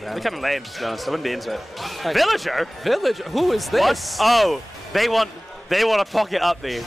They're kind of lame, to be honest. I wouldn't be into it. Like- Villager? Village, who is What? this? Oh, they want they want to pocket up me.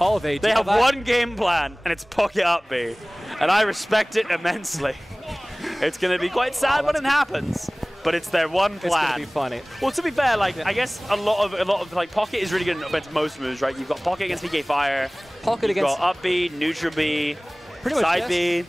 Oh, they do They have that. one game plan, and it's pocket up me, and I respect it immensely. It's going to be quite sad oh, when it happens, but it's their one plan. It's gonna be funny. Well, to be fair, like I guess a lot of a lot of like pocket is really good against most moves, right? You've got pocket against PK Fire, Pocket you've against got up B, neutral B, pretty much side yes. B,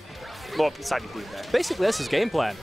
well side B there. Basically, that's his game plan.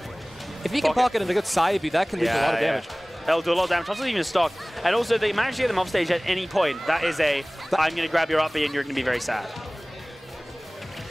If he can Pocket. pocket and a good side B, that can do a lot of damage. That'll do a lot of damage. Also, even stock, and also they manage to get them off stage at any point. That is a I'm going to grab your up B and you're going to be very sad.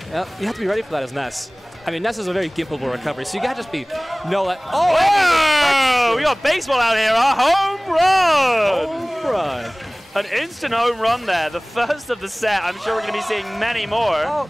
Yeah, you have to be ready for that as Ness. I mean, Ness is a very gimpable recovery, so you gotta just be know that. Oh, Whoa! We got baseball out here. A home run! home run. An instant home run there. The first of the set. I'm sure we're going to be seeing many more. Oh,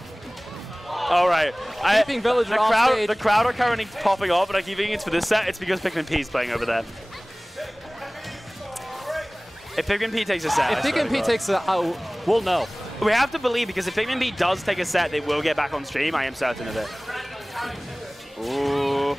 All right. I, Keeping the crowd, the crowd are currently popping off, but I keep thinking it's for this set. It's because Pikmin P is playing over there. If Pikmin P takes a set, if I Pick swear and to P God. takes a, uh, we'll know. we have to believe because if Pikmin P does take a set, they will get back on stream. I am certain of it. Ooh.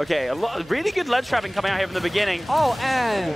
Okay, a lot, really good ledge trapping coming out here from the beginning. Oh, and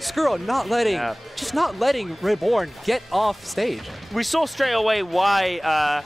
Scuro not letting, Yeah. just not letting Reborn get off stage. we saw straight away why uh,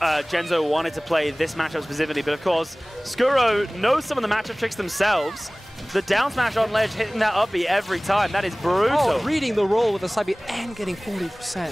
uh, Jenzo wanted to play this matchup specifically, but of course, Scuro knows some of the matchup tricks themselves. The down smash on ledge hitting that up B every time. That is brutal. Oh, reading the roll with a side B and getting 40%.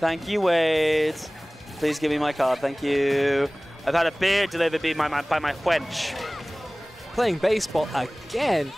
Thank you, Wade. Please give me my card. Thank you. I've had a beer delivered by my, by my wench. Playing baseball again,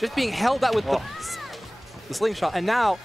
just being held out with Oh. the, the slingshot, and now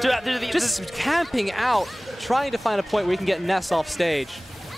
Do, do, do, just camping out, trying to find a point where he can get Ness off stage.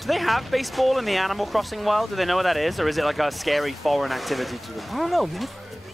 do they have baseball in the Animal Crossing world? Do they know what that is? Or is it like a scary foreign activity to them? I don't know, maybe,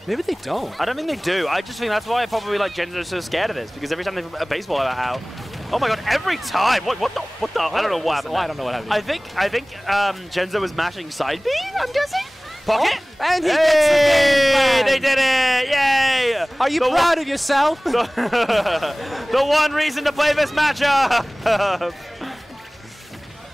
maybe they don't. I don't think they do. I just think that's why probably like Jenzo's so scared of this because every time they put a baseball out, oh my god, every time. What? What the? What the? I don't know what happened. Oh, I don't know what happened. I think I think um, Jenzo was mashing side B. I'm guessing. Pocket. Oh, and he hey, gets the game plan. they did it! Are you The one- proud of yourself? the one reason to play this matchup.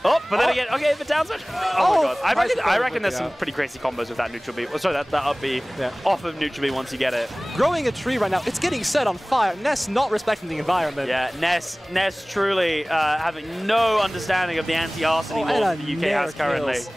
Oh, but then Oh. again, okay, the down smash. Oh, Oh, my god. I reckon, I reckon there's some pretty crazy combos with that neutral B. Oh, sorry, that, that up B Yeah. off of neutral B once you get it. Growing a tree right now, it's getting set on fire. Ness not respecting the environment. Yeah, Ness, Ness truly uh, having no understanding of the anti-arson Oh, the UK has currently. kills.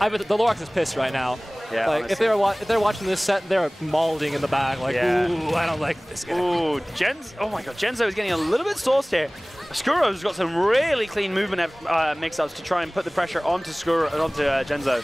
I bet the Lorax is pissed right now. Yeah, like if they're if they're watching this set, they're mauling in the back. Like, Yeah. ooh, I don't like this guy. Ooh, Genz, oh my god, Jenzo is getting a little bit sauced here. Scuro's got some really clean movement uh, mix-ups to try and put the pressure onto Scuro, and onto uh, Jenzo.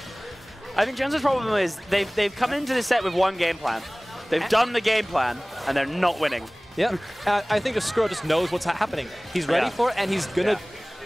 I think Jenzo's problem is they've, they've come into the set with one game plan. They've done the game plan, and they're not winning. Yeah, uh, I think Scuro just knows what's ha- happening. He's ready Yeah. for it, and he's gonna Yeah.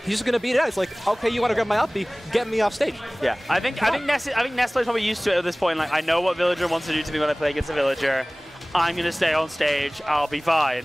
He's just gonna beat it out. It's like, okay, you want to grab my up B, get me off stage. Yeah, I think I think Ness, I think Nestle's probably used to it at this point. Like, I know what Villager wants to do to me when I play against a Villager. I'm gonna stay on stage. I'll be fine.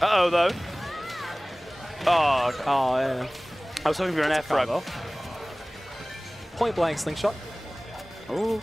Uh oh, though. Oh, Oh yeah. I was hoping for an F rug. Point blank slingshot. Ooh.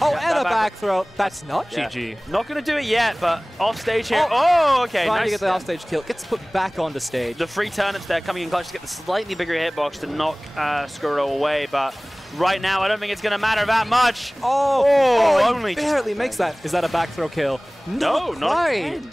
Oh, Yeah, and a back- back throw. That's not Yeah. GG. Not gonna do it yet, but off stage here. Oh. Oh, okay, Trying nice. to get the offstage kill. Gets put back onto stage. The free turnips there coming in clutch to get the slightly bigger hitbox to knock uh, Scuro away, but right now I don't think it's gonna matter that much. Oh, Oh, he only barely makes that. Is that a back throw kill? No, not quite. again.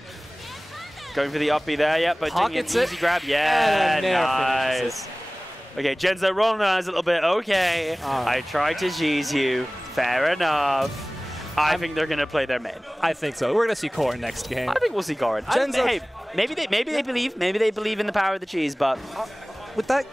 Going for the up there, yep, but Pockets an it, easy grab. Yeah, nice. Okay, Jenzo rolling eyes a little bit. Okay, Ah. I tried to cheese you. Fair enough. I think they're gonna play their main. I think so. We're gonna see Core next game. I think we'll see. I- hey, maybe they maybe they believe maybe they believe in the power of the cheese, but uh, With that,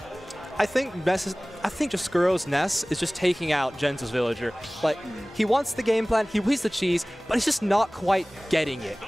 I think Ness is, I think just Scuro's Ness is just taking out Jenzo's villager. Like he wants the game plan, he wants the cheese, but he's just not quite getting it.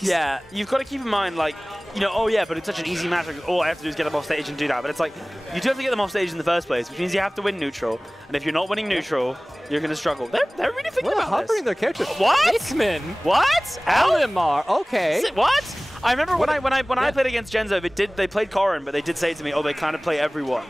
Yeah, you've got to keep in mind, like, you know, oh yeah, but it's such an easy match. Like, all I have to do is get them off stage and do that. But it's like, you do have to get them off stage in the first place, which means you have to win neutral. And if you're not winning neutral, you're going to struggle. They're, they're really thinking Well, about this. their character. What? Pikmin. What? Al? Olimar. Okay. It- What? I remember when I when I when I played against Jenzo, they did they played Corrin, but they did say to me, oh, they kind of play everyone.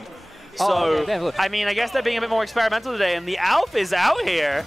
Oh, so Oh, okay. I mean, I guess they're being a bit more experimental today, and the Alf is out here.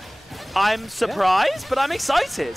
I'm surprised, but I'm excited.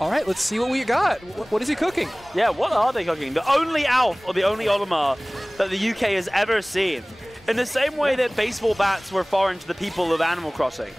All right, let's see what we got. What is he cooking? Yeah, what are they cooking? The only Alf or the only Olimar that the UK has ever seen In the same way that baseball bats were foreign to the people of Animal Crossing,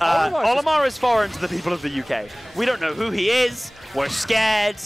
uh, Olimar is foreign to the people of the UK. We don't know who he is. We're scared.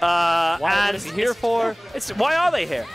Uh, Why- and what is he here for? It's why are they here?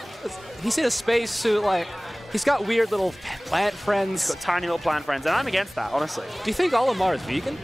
He's in a space suit, like he's got weird little plant friends. Got tiny little plant friends, and I'm against that, honestly. Do you think Olimar is vegan?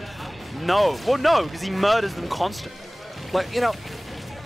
No, well, no, because he murders them constantly. Like you know,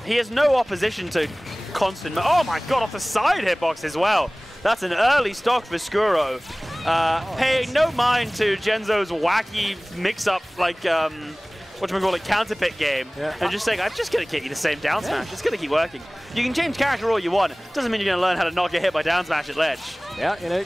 He has no opposition to constant. Oh my god, off the side hitbox as well. That's an early stock for Scuro. Uh, paying no mind to Jenzo's wacky mix-up, like, um, whatchamacallit, counterpick game. Yeah. And just saying, I'm just going to get you the same down smash. It's going to keep working. You can change character all you want. Doesn't mean you're going to learn how to not get hit by down smash at ledge. yeah, you know.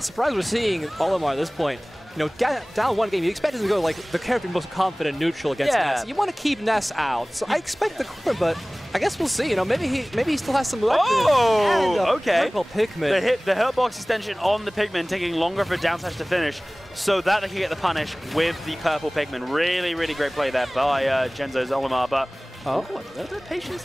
Surprised we're seeing Olimar at this point. You know, down one game, you expect him to go like the character most confident neutral against Yeah. Ness. You want to keep Ness out, so I expect the corner, but I guess we'll see. You know, maybe he maybe he still has some luck. Oh, okay. Purple Pikmin. The hit, the hitbox extension on the Pikmin taking longer for down smash to finish, so that they can get the punish with the purple Pikmin. Really, really great play there by uh, Jenzo's Olimar, but Oh. God, a little bit of patience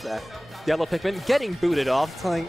there. Yellow Pikmin getting booted off, telling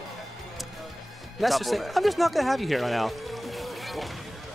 Ness Double just saying. I'm just not gonna have you here right now.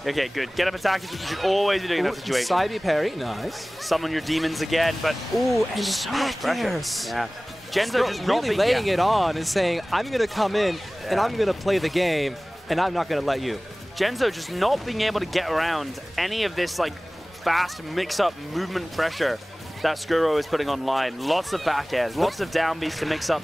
Okay, good. Get up attack is what you should always be doing in that situation. B parry, nice. Summon your demons again, but Ooh, and so much pressure. airs. Yeah. Jenzo just really being, laying yeah. it on and saying, I'm going to come in and I'm going to play the game and I'm not going to let you. Jenzo just not being able to get around any of this like fast mix-up movement pressure that Scuro is putting online. Lots of back airs, lots of down beats to mix up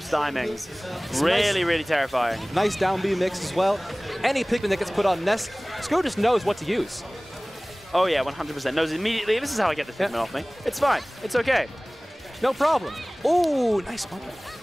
stymings. Really, really terrifying. Nice down B mix as well. Any Pikmin that gets put on Ness, Scuro just knows what to use. Oh yeah, 100%. Knows immediately, this is how I get this Yeah. Pikmin off me. It's fine. It's okay. No problem. Ooh, nice one.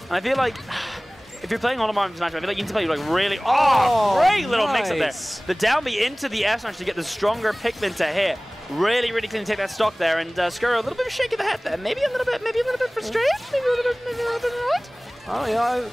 I feel like if you're playing in Smash, I feel like you need to play like really. Oh, Oh, great little mix up nice. there. The down B into the F smash to get the stronger Pikmin to hit. Really, really clean take that stock there, and uh, Scuro a little bit of shake of the head there. Maybe a little bit, maybe a little bit frustrated, maybe a little bit, maybe a little bit not. Oh, yeah.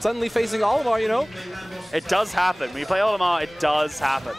Suddenly facing Olimar, you know. It does happen. When you play Olimar, it does happen.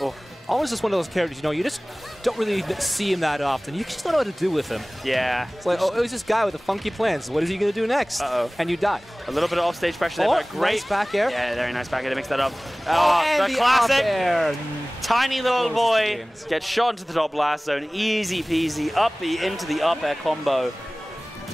Oh, Olimar's just one of those characters, you know, you just don't really see him that often. You just don't know what to do with him. yeah. It's like, oh, he's this guy with the funky plans. What is he going to do next? Uh-oh. And you die. A little bit of offstage pressure there, Oh, but great nice back air. Yeah, very nice back air to mix that up. Oh, Oh, the the classic. air. Tiny little boy gets shot into the top blast zone. Easy peasy. Up the into the up air combo.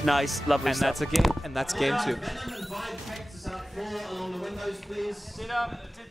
Nice, lovely And stuff. that's a game. And that's game two. Did, did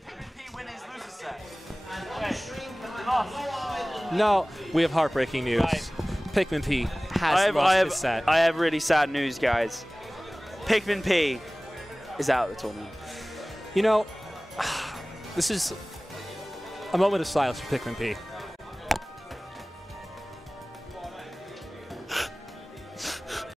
PvP win his loser set? No, we have heartbreaking news. Right. Pikmin P has I have, lost I, have, his set. I have really sad news, guys. Pikmin P is out of the tournament. you know, this is a moment of silence for Pikmin P.